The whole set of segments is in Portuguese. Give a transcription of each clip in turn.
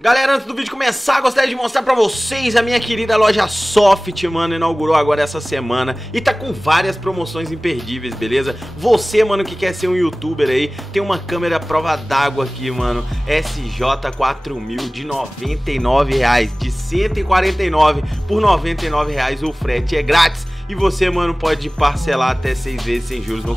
Galera, antes do vídeo começar, gostaria de mostrar pra vocês a minha querida loja Soft, mano, inaugurou agora essa semana e tá com várias promoções imperdíveis, beleza? Você, mano, que quer ser um youtuber aí, tem uma câmera prova d'água aqui, mano, SJ4000 de 99 reais, de 149 por 99 reais, o frete é grátis e você, mano, pode parcelar até seis vezes sem juros no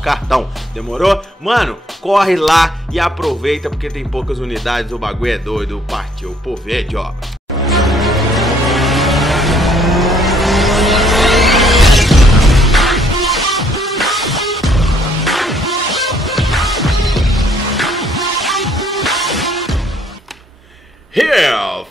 cartão. Demorou? Mano, corre lá e aproveita porque tem poucas unidades, o bagulho é doido, partiu, pô, vede, ó.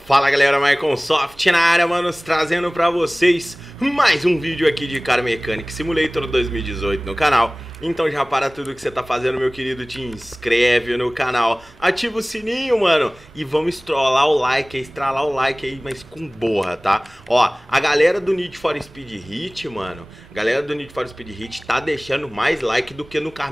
Fala galera, Microsoft na área, manos, trazendo pra vocês mais um vídeo aqui de Car Mechanic Simulator 2018 no canal. Então já para tudo que você tá fazendo, meu querido, te inscreve no canal, ativa o sininho, mano, e vamos estrollar o like, estralar o like aí, mas com borra, tá? Ó, a galera do Need for Speed Hit, mano, a galera do Need for Speed Hit tá deixando mais like do que no Car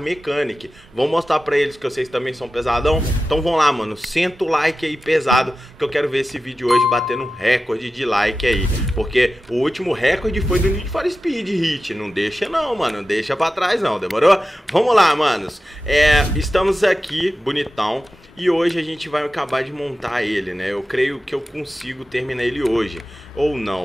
Mechanic. Vamos mostrar pra eles que vocês também são pesadão? Então vão lá, mano, senta o like aí pesado, que eu quero ver esse vídeo hoje batendo um recorde de like aí, porque o último recorde foi do Need for Speed Hit, não deixa não, mano, deixa pra trás não, demorou? Demorou? Vamos lá, manos. É, estamos aqui, bonitão. E hoje a gente vai acabar de montar ele, né? Eu creio que eu consigo terminar ele hoje. Ou não,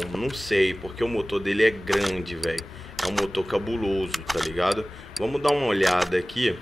não sei, porque o motor dele é grande, velho. É um motor cabuloso, tá ligado? Vamos dar uma olhada aqui.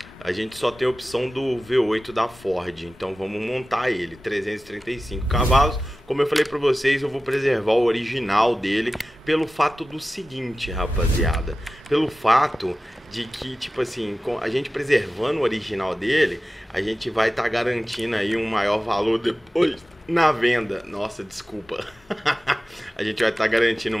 A gente só tem a opção do V8 da Ford, então vamos montar ele, 335 cavalos. Como eu falei para vocês, eu vou preservar o original dele pelo fato do seguinte, rapaziada. Pelo fato de que, tipo assim, a gente preservando o original dele, a gente vai estar tá garantindo aí um maior valor depois na venda. Nossa, desculpa. a gente vai estar tá garantindo um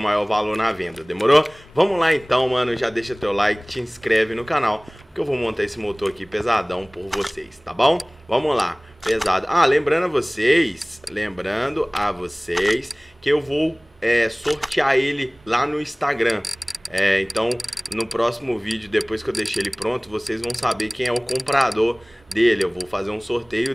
maior valor na venda, demorou? Vamos lá então, mano, já deixa teu like, te inscreve no canal, que eu vou montar esse motor aqui pesadão por vocês, tá bom? Vamos lá, pesado. Ah, lembrando a vocês, lembrando a vocês que eu vou é, sortear ele lá no Instagram. É, então, no próximo vídeo, depois que eu deixei ele pronto, vocês vão saber quem é o comprador dele. Eu vou fazer um sorteio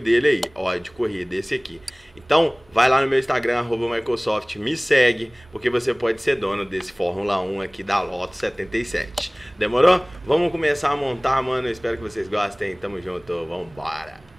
dele aí, ó, de corrida, esse aqui. Então, vai lá no meu Instagram, Microsoft, me segue, porque você pode ser dono desse Fórmula 1 aqui da Loto 77. Demorou? Vamos começar a montar, mano. Espero que vocês gostem. Tamo junto, vambora!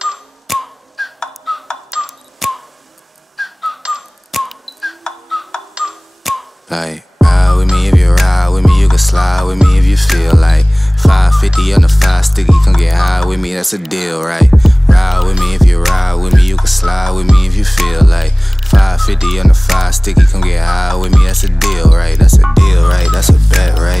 That's a deal, right? Ride with me if you ride with me, you can slide with me if you feel like 550 on the five sticky, come get high with me, that's a deal, right? That's a deal, right? That's a bet, right?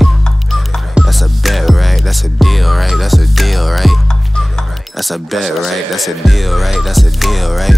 That's a bet, right? That's a deal, right? That's a deal, right? That's a bet, right? That's a deal, right? That's a deal, right?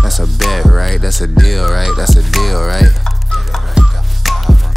That's a bet, right? That's a deal, right? That's a deal, right?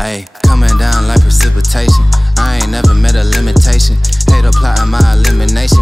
Ayy, coming down like precipitation. I ain't never met a limitation. Hate plotting my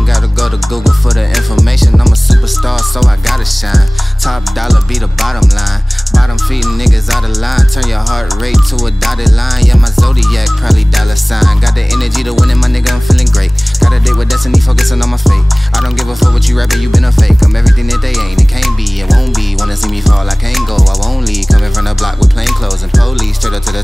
Gotta go to Google for the information. I'm a superstar, so I gotta shine. Top dollar be the bottom line. Bottom feeding niggas out of line. Turn your heart rate to a dotted line. Yeah, my zodiac probably dollar sign. Got the energy to win it, my nigga, I'm feeling great. Got a date with destiny, focusing on my fate. I don't give a fuck what you rapping, you been a fake. I'm everything that they ain't. It can't be, it won't be. Wanna see me fall, I can't go, I won't leave. Coming from the block with plain clothes and police. Straight up to the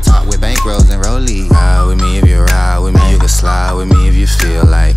top with bankrolls and rollies. Ride with me if you ride with me, you can slide with me if you feel like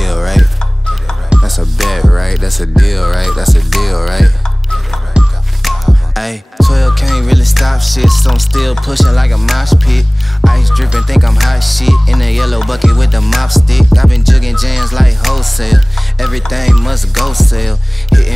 pushing like a mosh pit. Ice dripping, think I'm hot shit. In the yellow bucket with the mop stick. I've been jugging jams like wholesale. Everything must go sell.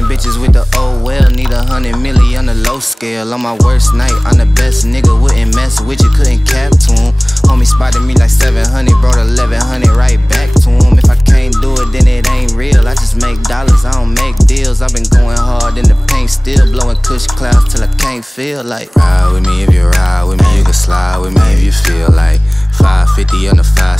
Bitches with the oh well. Need a hundred milli on the low scale. On my worst night, I'm the best nigga. Wouldn't mess with you, couldn't cap to him. Homie spotted me like 700, brought 1100 right back to him. If I can't do it, then it ain't real. I just make dollars, I don't make deals. I've been going hard in the paint, still blowing kush clouds till I can't feel like. Ride with me if you ride with me, you can slide with me if you feel like. 550 on the five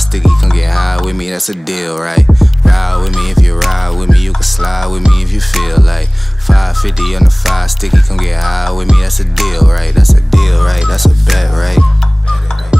sticky, come get high with me, that's a deal, right? Ride with me if you ride with me, you can slide with me if you feel like. 550 on the five sticky, come get high with me, that's a deal, right? That's a deal, right? That's a bet, right?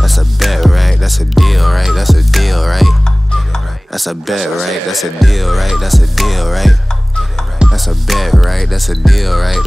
That's a bet, right? That's a deal, right? That's a deal, right? That's a bet, right? That's a deal, right? That's a deal, right? That's a bet, right? That's a deal, right?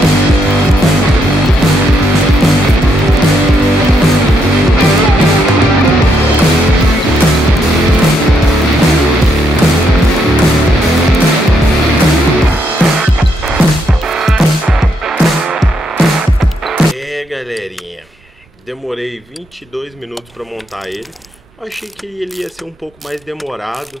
Ele. Eu achei que ele ia ser um pouco mais demorado,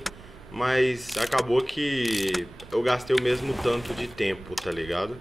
mas acabou que eu gastei o mesmo tanto de tempo, tá ligado?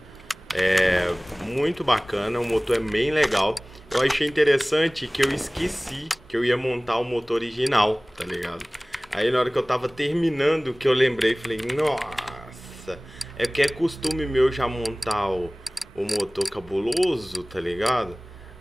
É muito bacana, o motor é bem legal. Eu achei interessante que eu esqueci que eu ia montar o motor original, tá ligado? Aí na hora que eu tava terminando, que eu lembrei, falei, nossa, é porque é costume meu já montar o, o motor cabuloso, tá ligado?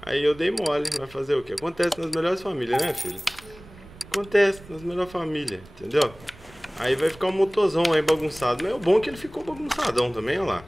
Aí eu dei mole, vai fazer o que? Acontece nas melhores famílias, né, filho? Acontece nas melhores famílias, entendeu? Aí vai ficar um motorzão aí bagunçado. Mas é bom que ele ficou bagunçadão também, olha lá.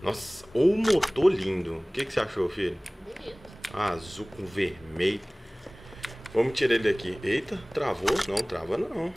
Nossa, o motor lindo. O que, que você achou, filho? Ah, azul com vermelho. Vamos tirar ele daqui. Eita, travou? Não, trava não.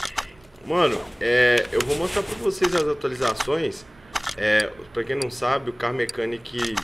Mano, é, eu vou mostrar pra vocês as atualizações. É, pra quem não sabe, o Car Mechanic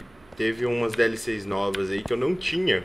teve umas DLCs novas aí que eu não tinha.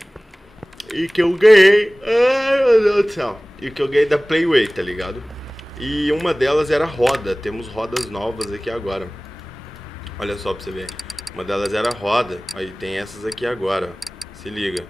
E que eu ganhei. Ai, meu Deus do céu. E que eu ganhei da Playway, tá ligado? E uma delas era roda. Temos rodas novas aqui agora. Olha só pra você ver. Uma delas era roda. Aí tem essas aqui agora. Se liga.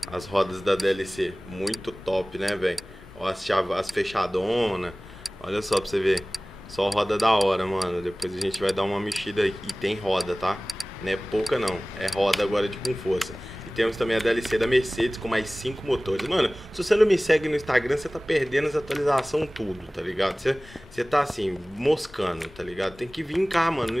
As rodas da DLC. Muito top, né, velho? As, as fechadonas. Olha só pra você ver. Só roda da hora, mano. Depois a gente vai dar uma mexida. E tem roda, tá? Não é pouca não. É roda agora de com força. E temos também a DLC da Mercedes com mais 5 motores. Mano, se você não me segue no Instagram, você tá perdendo as atualizações tudo, tá ligado? Você, você tá assim, moscando, tá ligado? Tem que vir cá, mano, no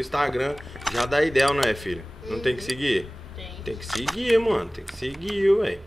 Instagram. Já dá ideia, não é, filho? Não tem que seguir? Tem. Tem que seguir, mano. Tem que seguir, ué.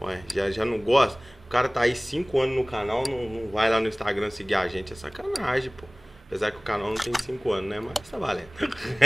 Ué, já, já não gosta? O cara tá aí 5 anos no canal, não, não vai lá no Instagram seguir a gente. É sacanagem, pô. Apesar que o canal não tem 5 anos, né? Mas tá valendo.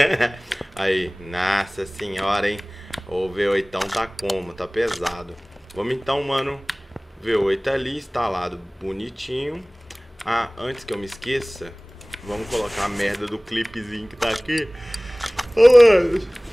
aí, nossa senhora, hein? O V8 tá como? Tá pesado. Vamos então, mano. V8 ali instalado bonitinho. Ah, antes que eu me esqueça, vamos colocar a merda do clipezinho que tá aqui.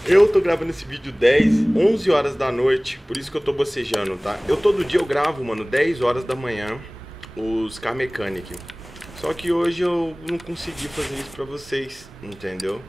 Eu tô gravando esse vídeo 10, 11 horas da noite, por isso que eu tô bocejando, tá? Eu todo dia eu gravo, mano, 10 horas da manhã, os Car Mechanic. Só que hoje eu não consegui fazer isso pra vocês, entendeu?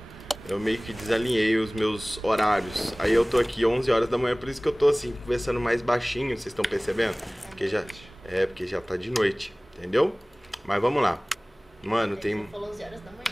Eu meio que desalinhei os meus horários. Aí eu tô aqui 11 horas da manhã, por isso que eu tô assim, conversando mais baixinho, vocês estão percebendo? Porque já é, porque já tá de noite, entendeu? Mas vamos lá. Mano, tem Você falou 11 horas da manhã.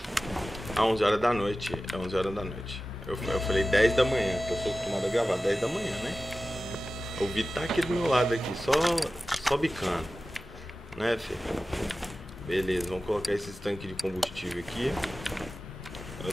a 11 horas da noite. É 11 horas da noite. Eu, eu falei 10 da manhã, que eu sou acostumado a gravar 10 da manhã, né? O Vitor tá aqui do meu lado aqui, só, só bicando. Né, filho? Beleza, vamos colocar esses tanques de combustível aqui.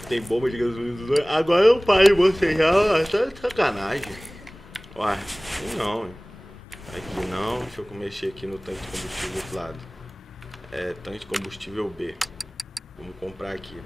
Tem bomba de gasolina. Agora eu paro você já, tá de sacanagem. Uai, aqui não. Aqui não, deixa eu mexer aqui no tanque de combustível do lado. É, tanque de combustível B. Vamos comprar aqui.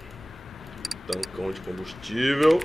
Tancão de combustível.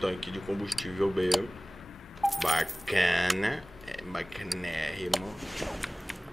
Tanque de combustível B. Bacana. É bacanérrimo.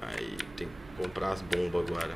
Aí tem comprar as bombas agora.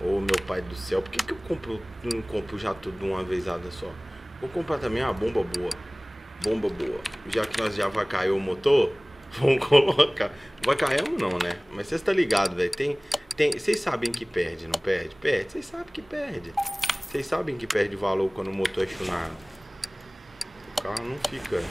Ô oh, meu pai do céu, por que, que eu compro, não compro já tudo de uma vezada só? Vou comprar também uma bomba boa. Bomba boa. Já que nós já vai cair o motor, vamos colocar. Vai cair ou não, né? Mas vocês tá ligados, velho. Tem, tem, vocês sabem que perde, não perde? Perde. Vocês sabem que perde. Vocês sabem que perde valor quando o motor é chunado. O carro não fica.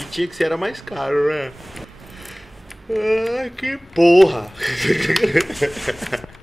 E tinha que ser mais caro, né? Ai, que porra!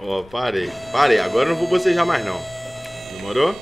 Ó, parei. Parei. Agora eu não vou bocejar mais, não. Demorou?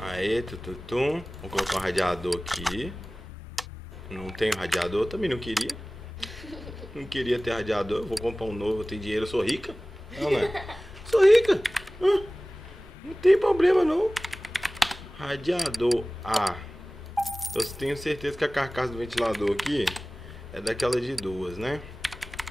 Aí, tututum. Vou colocar um radiador aqui. Não tenho radiador, também não queria. Não queria ter radiador. Vou comprar um novo, eu tenho dinheiro, eu sou rica. Não, né? Sou rica. não tem problema, não. Radiador A. Eu tenho certeza que a carcaça do ventilador aqui é daquela de duas, né?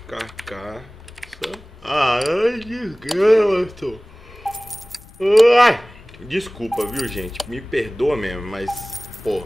Carcaça. Ai, desgraça. Ai, desculpa, viu, gente? Me perdoa mesmo, mas, pô,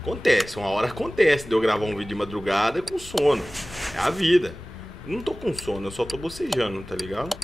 acontece. Uma hora acontece de eu gravar um vídeo de madrugada com sono. É a vida. não tô com sono, eu só tô bocejando, tá ligado?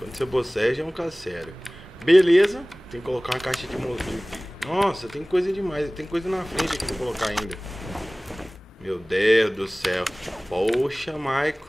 Quando você boceja é um caso sério. Beleza, tem que colocar uma caixa de aqui. Nossa, tem coisa demais. Tem coisa na frente aqui pra colocar ainda. Meu Deus do céu. Poxa, Maico.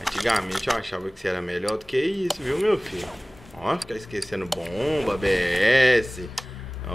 Antigamente eu achava que você era melhor do que isso, viu, meu filho? Ó, ficar esquecendo bomba, ABS.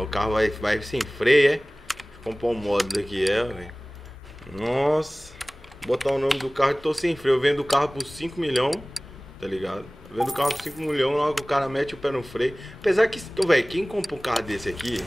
O carro vai, vai sem freio, é? Comprar um modo daqui, é, velho. Nossa. Botar o nome do carro tô sem freio. Eu vendo o carro por 5 milhões, tá ligado? Vendo o carro por 5 milhões, logo o cara mete o pé no freio. Apesar que, velho, quem compra um carro desse aqui,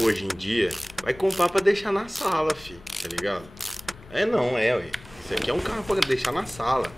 hoje em dia, vai comprar pra deixar na sala, fi, tá ligado? É não, é, ué. Isso aqui é um carro pra deixar na sala.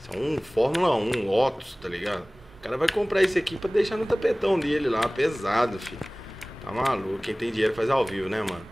Isso é um Fórmula 1, Lotus, tá ligado? O cara vai comprar esse aqui pra deixar no tapetão dele lá, pesado, filho. Tá maluco? Quem tem dinheiro faz ao vivo, né, mano?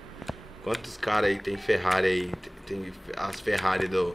Quantos caras aí tem Ferrari aí? Tem as Ferrari do,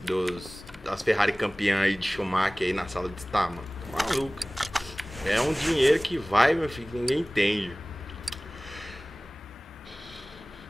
dos. As Ferrari campeã aí de Schumacher aí na sala de estar, mano. Tá maluco. É um dinheiro que vai, meu filho, que ninguém entende.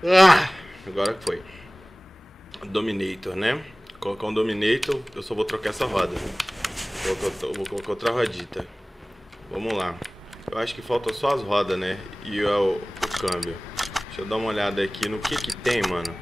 Ah, agora que foi. Dominator, né? Colocar um Dominator, eu só vou trocar essa roda. Vou colocar, vou colocar outra rodita. Vamos lá. Eu acho que falta só as rodas, né? E o, o câmbio. Deixa eu dar uma olhada aqui no que que tem, mano.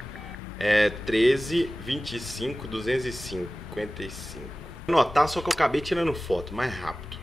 É 13, 25, 255. Notar, só que eu acabei tirando foto, mais rápido.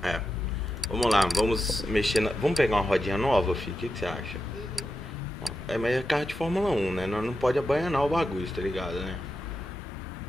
É. Vamos lá, vamos mexer na... Vamos pegar uma rodinha nova, filho? O que, que você acha? É, mas é carro de Fórmula 1, né? Nós não pode abanhanar o bagulho, tá ligado, né?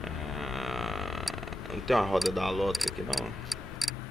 Ah, não tem uma roda da Lotus aqui, não.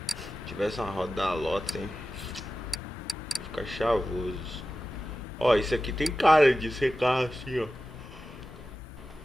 Se tivesse uma roda da Lotus, hein? Fica chavoso. Ó, isso aqui tem cara de ser carro assim, ó.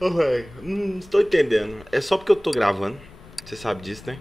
Oh, não estou entendendo. É só porque eu tô gravando. Você sabe disso, né?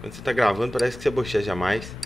Quando você tá gravando, parece que você bocheja mais.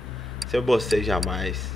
Você boceja mais.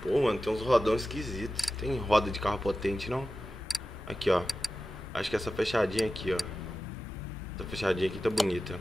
Pô, mano, tem uns rodão esquisitos. Tem roda de carro potente, não? Aqui, ó. Acho que essa fechadinha aqui, ó. Essa fechadinha aqui tá bonita.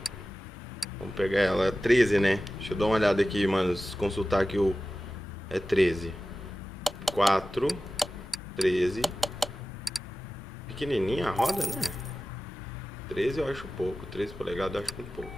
Vamos pegar ela. É 13, né? Deixa eu dar uma olhada aqui, mano. Consultar aqui o... É 13. 4. 13. Pequenininha a roda, né? 13 eu acho pouco. 13 polegadas eu acho muito pouco.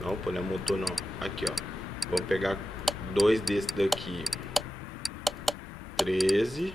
Não, pô, não é motor não. Aqui, ó. Vamos pegar dois desses daqui. 13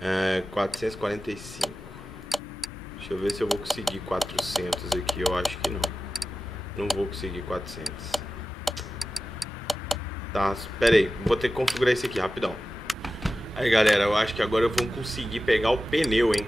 é, 445 Deixa eu ver se eu vou conseguir 400 aqui. Eu acho que não. Não vou conseguir 400 Tá, pera aí Vou ter que configurar isso aqui, rapidão. Aí galera, eu acho que agora eu vou conseguir pegar o pneu, hein?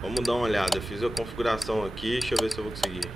Vamos dar uma olhada. Fiz a configuração aqui, deixa eu ver se eu vou conseguir.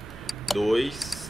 2,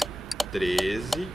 13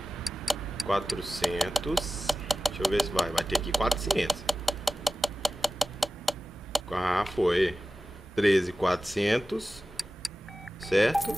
400 Deixa eu ver se vai, vai ter aqui 400 ah, foi. 13,400. Certo?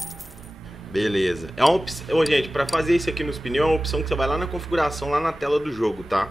Beleza. É uma opção... Gente, para fazer isso aqui nos pneus é uma opção que você vai lá na configuração, lá na tela do jogo, tá?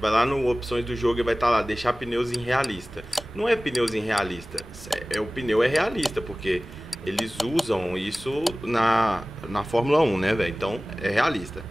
Vai lá no opções do jogo e vai estar tá lá, deixar pneus em realista. Não é pneus em realista, é, é, o pneu é realista, porque eles usam isso na, na Fórmula 1, né, velho? Então é realista.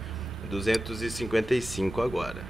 255 agora.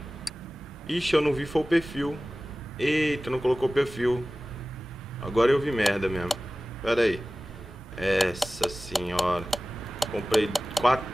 Ixi, eu não vi foi o perfil. Eita, não colocou o perfil. Agora eu vi merda mesmo. Pera aí. Essa senhora. Comprei quatro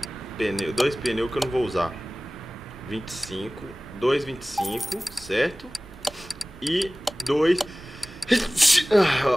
dois pneus que eu não vou usar. 25, 2,25, certo? E dois.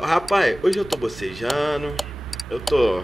Rapaz, hoje eu tô bocejando. Eu tô.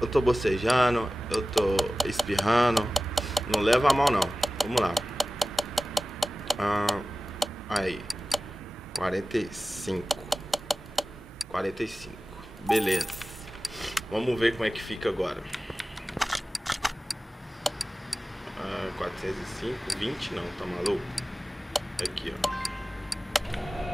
Eu tô bocejando. Eu tô espirrando. Não leva a mal não. Vamos lá. Ah, aí. 45. 45. Beleza. Vamos ver como é que fica agora. Ah, 405, 20 não, tá maluco? Aqui, ó.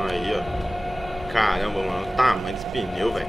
Aí, ó. Caramba, mano, o tamanho desse pneu, velho.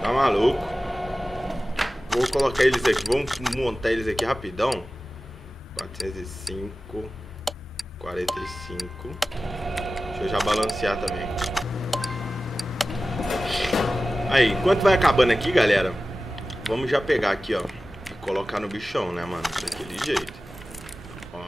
Tá maluco? Vou colocar eles aqui, vamos montar eles aqui rapidão. 405, 45. Deixa eu já balancear também. Aí, enquanto vai acabando aqui, galera, vamos já pegar aqui, ó, e colocar no bichão, né, mano? Daquele jeito. Ó.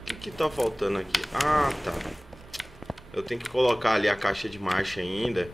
O que que tá faltando aqui? Ah, tá. Eu tenho que colocar ali a caixa de marcha ainda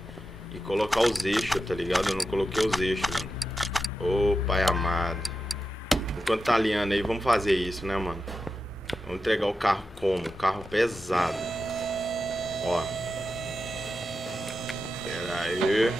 e colocar os eixos, tá ligado? Eu não coloquei os eixos, mano. Ô, pai amado. Enquanto tá alinhando aí, vamos fazer isso, né, mano? Vamos entregar o carro como? Carro pesado. Ó. Pera aí.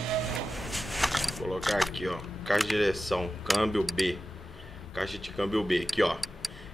Vou colocar aqui, ó. Caixa de direção, câmbio B. Caixa de câmbio B, aqui, ó.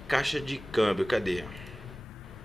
Caixa de câmbio, cadê?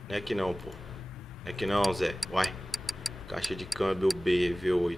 Não é aqui não, pô. É aqui não, Zé. Uai. Caixa de câmbio B, V8.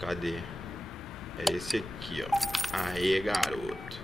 Cadê? É esse aqui, ó. Aê, garoto.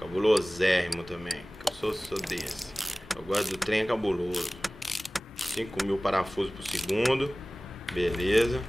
Cabulosérrimo também. Eu sou, sou desse. Eu gosto do trem cabuloso. 5 mil parafusos por segundo. Beleza.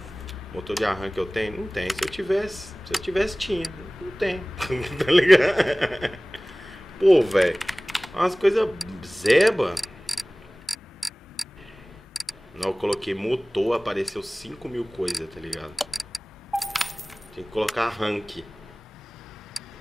Motor de arranque eu tenho? Não tem. Se eu tivesse, se eu tivesse, tinha. Não tem. tá ligado? Pô, velho. Umas coisas zeba. Não, eu coloquei motor, apareceu 5 mil coisas, tá ligado? Tem que colocar arranque.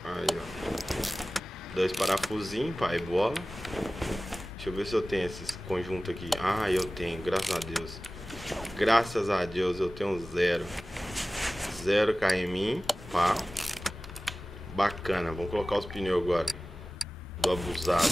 Aí, ó. Dois parafusinhos, pai, bola. Deixa eu ver se eu tenho esses conjuntos aqui. Ah, eu tenho, graças a Deus. Graças a Deus eu tenho zero. Zero KM, pá. Bacana, vamos colocar os pneus agora. Do abusado.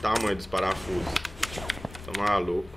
Tamanho dos parafusos. Tá maluco.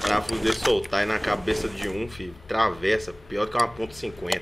Parafuso de soltar e na cabeça de um, filho. Travessa, pior que uma ponto .50.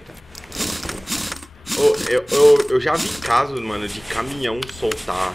Eu, eu, eu, eu já vi casos, mano, de caminhão soltar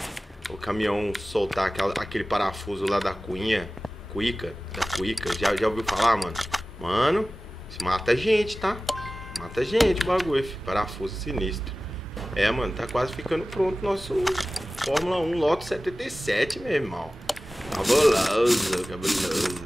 o caminhão soltar aquela, aquele parafuso lá da cuinha, cuica, da cuica, já, já ouviu falar, mano? Mano, isso mata gente, tá? Mata gente o bagulho, filho. parafuso sinistro. É, mano, tá quase ficando pronto nosso Fórmula 1 Loto 77, meu irmão. Cabuloso, cabuloso.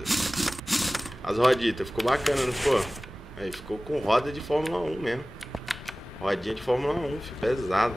As roditas, ficou bacana, não ficou? Aí, ficou com roda de Fórmula 1 mesmo. Rodinha de Fórmula 1, filho, pesado.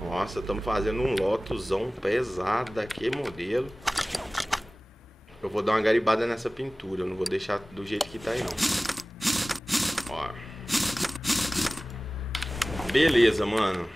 Nossa, estamos fazendo um lotozão pesado aqui, modelo. Eu vou dar uma garibada nessa pintura, eu não vou deixar do jeito que tá aí não. Ó. Beleza, mano.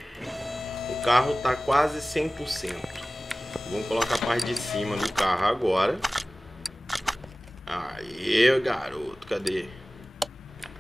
O carro tá quase 100%. Vamos colocar a parte de cima do carro agora. Aê, garoto, cadê?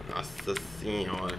Nossa senhora.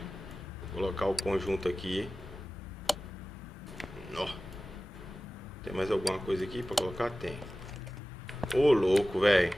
Vou colocar o conjunto aqui. Ó. Tem mais alguma coisa aqui pra colocar? Tem. Ô, louco, velho.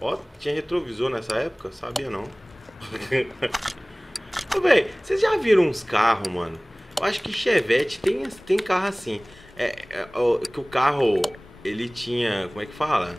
Ó, tinha retrovisor nessa época? Sabia não. Ô, velho, vocês já viram uns carros, mano? Eu acho que Chevette tem, tem carro assim. É, é, que o carro, ele tinha... Como é que fala?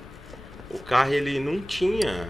O carro, ele não tinha...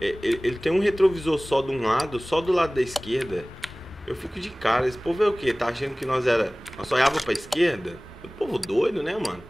Ele, é, ele tem um retrovisor só de um lado, só do lado da esquerda. Eu fico de cara. Esse povo é o quê? Tá achando que nós era. Nós só olhava pra esquerda? O povo doido, né, mano?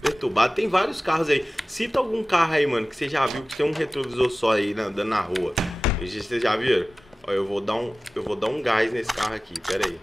Perturbado. Tem vários carros aí. Cita algum carro aí, mano, que você já viu que tem um retrovisor só aí andando na rua. Vocês já viram? Ó, eu vou dar um. Eu vou dar um gás nesse carro aqui. Pera aí.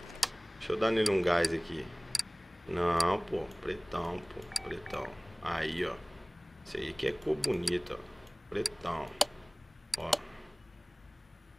Deixa eu dar nele um gás aqui. Não, pô. Pretão, pô. Pretão. Aí, ó. Esse aí que é cor bonita, ó. Pretão. Ó.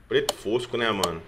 Preto fosco, né, mano?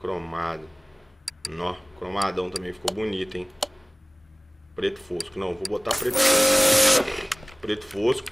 Cromado. Nó, cromadão também ficou bonito, hein? Preto fosco. Não, vou botar preto fosco. Preto fosco.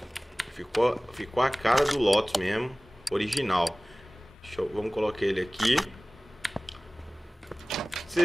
Ficou, ficou a cara do Lotus mesmo. Original. Eu, vamos colocar ele aqui.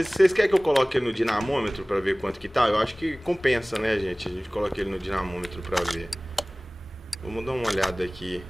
Vocês querem que eu coloque ele no dinamômetro para ver quanto que tá? Eu acho que compensa, né, gente? A gente coloca ele no dinamômetro para ver. Vamos dar uma olhada aqui.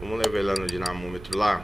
Vamos levar ele lá no dinamômetro lá.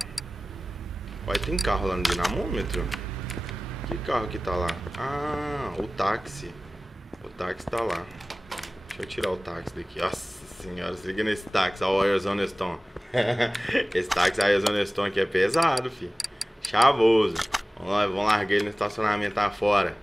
Olha, tem carro lá no dinamômetro? Que carro que tá lá? Ah, o táxi. O táxi tá lá. Deixa eu tirar o táxi daqui. Nossa senhora, se liga nesse táxi. Olha o Arizona Stone. Esse táxi Arizona Stone aqui é pesado, filho. Chavoso. Vamos, lá, vamos largar ele no estacionamento fora.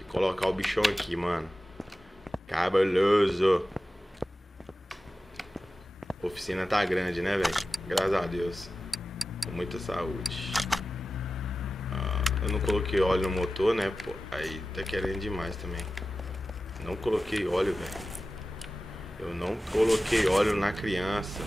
E colocar o bichão aqui, mano. Cabuloso. A oficina tá grande, né, velho? Graças a Deus. Com muita saúde. Ah, eu não coloquei óleo no motor, né? Pô, aí tá querendo demais também. Não coloquei óleo, velho. Eu não coloquei óleo na criança.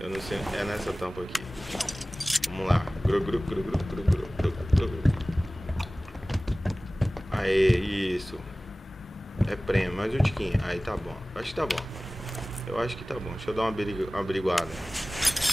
Eu não sei. É nessa tampa aqui. Vamos lá. Gru, gru, gru, gru, gru, gru, gru, gru, gru. Aê, isso. É prêmio, mais um tiquinho. Aí tá bom. Acho que tá bom. Eu acho que tá bom. Deixa eu dar uma, uma averiguada.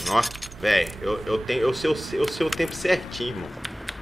Nossa, velho, eu, eu tenho. Eu sei, eu sei o tempo certinho, mano.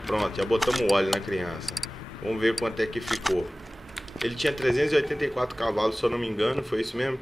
Pronto, já botamos óleo na criança. Vamos ver quanto é que ficou. Ele tinha 384 cavalos, se eu não me engano, foi isso mesmo?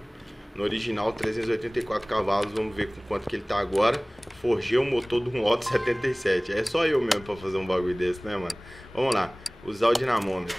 No original, 384 cavalos, vamos ver com quanto que ele tá agora. Forjei o motor do Lotus 77. É só eu mesmo pra fazer um bagulho desse, né, mano? Vamos lá, usar o dinamômetro.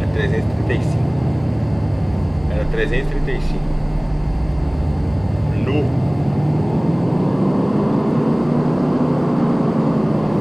É 335. Era 335. No.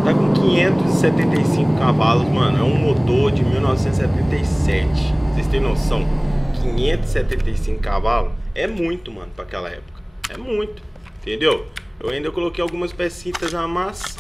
Tá com 575 cavalos, mano. É um motor de 1977. Vocês têm noção? 575 cavalos é muito, mano, pra aquela época. É muito, entendeu? Eu ainda coloquei algumas pecinhas a mais.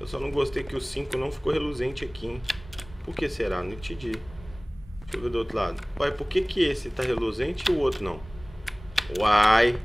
Eu só não gostei que o 5 não ficou reluzente aqui, hein? Por que será? Não entendi. Deixa eu ver do outro lado. Uai, por que que esse tá reluzente e o outro não? Uai.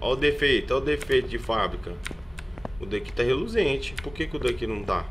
Olha o defeito, olha o defeito de fábrica. O daqui tá reluzente. Por que que o daqui não tá?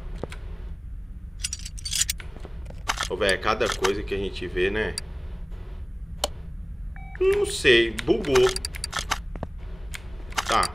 Ô, velho, é cada coisa que a gente vê, né? Não sei, bugou. Tá.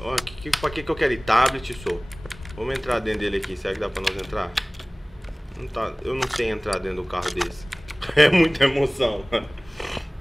Ó, que, que, pra que, que eu quero ir? Tablet, sou. Vamos entrar dentro dele aqui. Será que dá pra nós entrar? Não tá, eu não sei entrar dentro do carro desse. é muita emoção.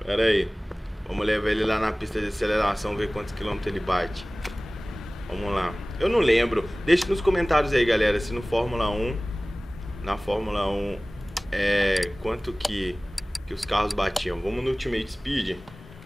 Pera aí. Vamos levar ele lá na pista de aceleração, ver quantos quilômetros ele bate. Vamos lá. Eu não lembro. Deixe nos comentários aí, galera, se no Fórmula 1, na Fórmula 1, é, quanto que, que os carros batiam. Vamos no Ultimate Speed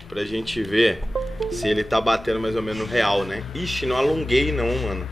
pra gente ver se ele tá batendo mais ou menos no real, né? Ixi, não alonguei não, mano.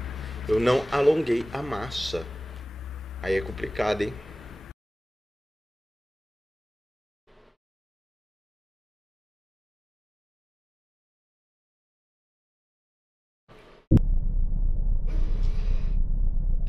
Eu não alonguei a massa. Aí é complicado, hein?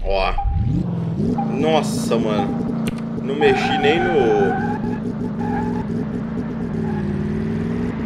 Ó. Nossa, mano. Não mexi nem no...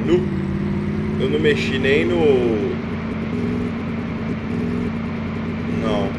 No... Eu não mexi nem no... Não.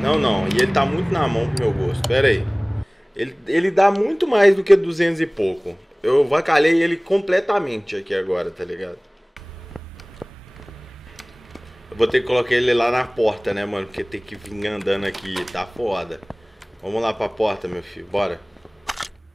Não, não. E ele tá muito na mão pro meu gosto. Pera aí. Ele, ele dá muito mais do que 200 e pouco. Eu vacalhei ele completamente aqui agora, tá ligado? Eu vou ter que colocar ele lá na porta, né, mano? Porque tem que vir andando aqui, tá foda. Vamos lá pra porta, meu filho, bora.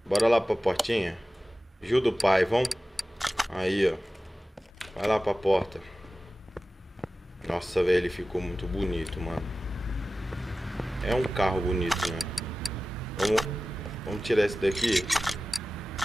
Bora lá pra portinha. Gil do pai, vamos. Aí, ó. Vai lá pra porta. Nossa, velho, ele ficou muito bonito, mano. É um carro bonito, né? Vamos, vamos tirar esse daqui.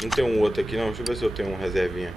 Não tem um outro aqui, não. Deixa eu ver se eu tenho um reservinha.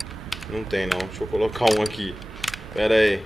Não tem, não. Deixa eu colocar um aqui. Pera aí.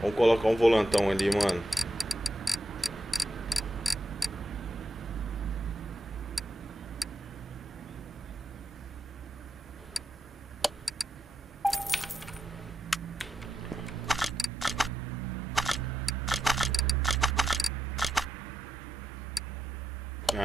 Vamos colocar um volantão ali, mano.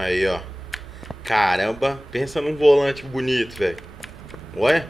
Aí, ó. Caramba, pensa num volante bonito, velho. Ué?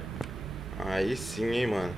Aí sim, hein, mano.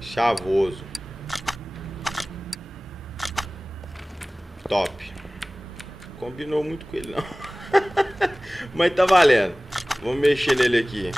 Chavoso. Top. Combinou muito com ele, não. Mas tá valendo. Vamos mexer nele aqui.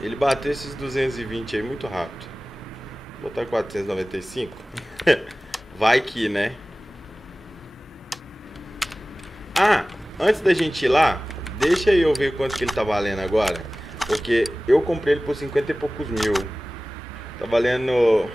Ele bateu esses 220 aí muito rápido. Vou botar 495. Vai que, né? Ah, antes da gente ir lá, deixa eu ver quanto que ele tá valendo agora. Porque eu comprei ele por 50 e poucos mil. Tá valendo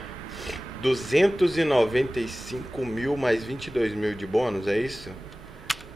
295 mil mais 22 mil de bônus, é isso?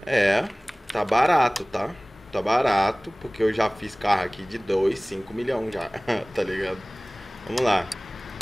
É, tá barato, tá? Tá barato, porque eu já fiz carro aqui de 2, 5 milhões já, tá ligado? Vamos lá.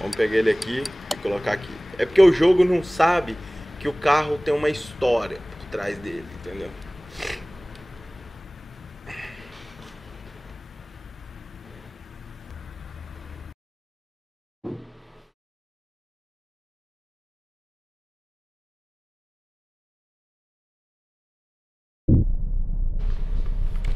Vamos pegar ele aqui e colocar aqui. É porque o jogo não sabe que o carro tem uma história por trás dele, entendeu?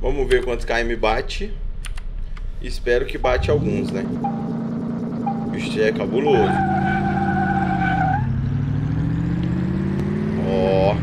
Vamos ver quantos KM bate. Espero que bate alguns, né? O é cabuloso. Ó. Oh.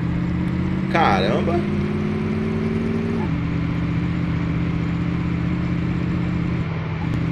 Caramba.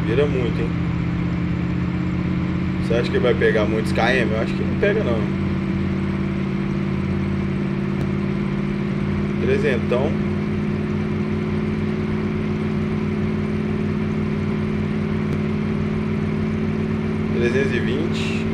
Vira muito, hein? Você acha que vai pegar muitos KM? Eu acho que não pega, não. Trezentão. 320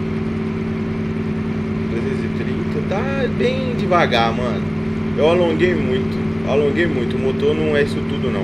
330 Tá bem devagar, mano Eu alonguei muito Alonguei muito, o motor não é isso tudo não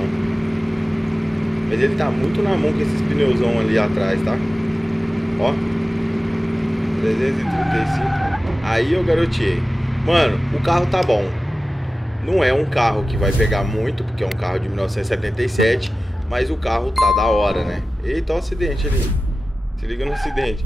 Mas ele tá muito na mão com esses pneuzão ali atrás, tá? Ó 335 Aí eu garoteei Mano, o carro tá bom Não é um carro que vai pegar muito Porque é um carro de 1977 Mas o carro tá da hora, né? Eita, o um acidente ali se liga no acidente.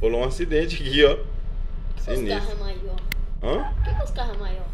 Rolou um acidente aqui, ó. Que os carros é maior? Hã? Por que, que os carros é maior?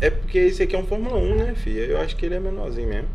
É porque esse aqui é um Fórmula 1, né, filha? Eu acho que ele é menorzinho mesmo.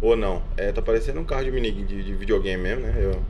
Ou não. É, tá parecendo um carro de mini de, de videogame mesmo, né? Eu...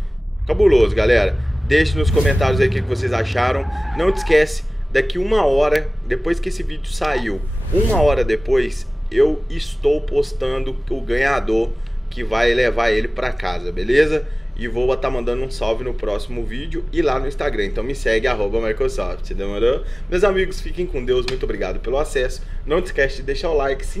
Cabuloso, galera. Deixe nos comentários aí o que vocês acharam. Não te esquece, daqui uma hora, depois que esse vídeo saiu, uma hora depois, eu estou postando o ganhador que vai levar ele para casa, beleza? E vou estar mandando um salve no próximo vídeo e lá no Instagram. Então me segue, arroba Microsoft. Demorou? Meus amigos, fiquem com Deus. Muito obrigado pelo acesso. Não esquece de deixar o like, se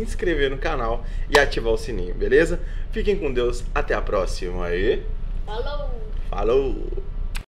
inscrever no canal e ativar o sininho, beleza? Fiquem com Deus. Até a próxima. Aí. Falou! Falou!